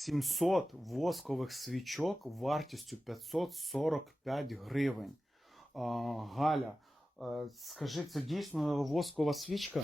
700 воскових свічок вартістю 545 гривень. А, Галя, е, скажи, це дійсно воскова свічка?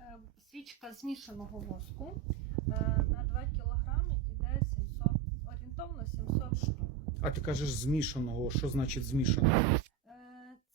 Е, Свічка змішаного воску е, на 2 кілограми іде 700, орієнтовно 700 штук. А ти кажеш змішаного. Що значить змішаного?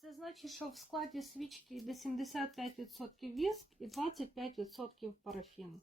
Це значить, що в складі свічки йде 75% віск і 25% парафін.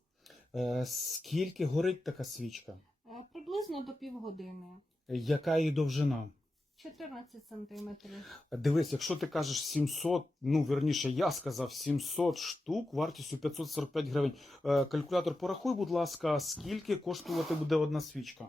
Е, Скільки горить така свічка? Е, Приблизно до півгодини. Яка її довжина? 14 сантиметрів. Дивись, якщо ти кажеш 700, ну верніше, я сказав 700 штук вартістю 545 гривень. Е, Калькулятор, порахуй, будь ласка, скільки коштувати буде одна свічка?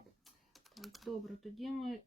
Так, добре, тоді ми е,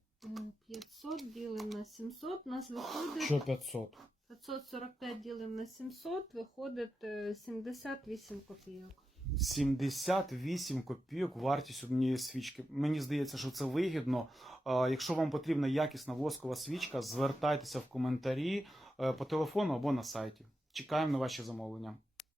500 ділимо на 700, у нас виходить Що 500? 545 ділимо на 700, виходить е, 78 копійок. 78 копійок вартість однієї свічки. Мені здається, що це вигідно. Якщо вам потрібна якісна воскова свічка, звертайтеся в коментарі е, по телефону або на сайті. Чекаємо на ваші замовлення.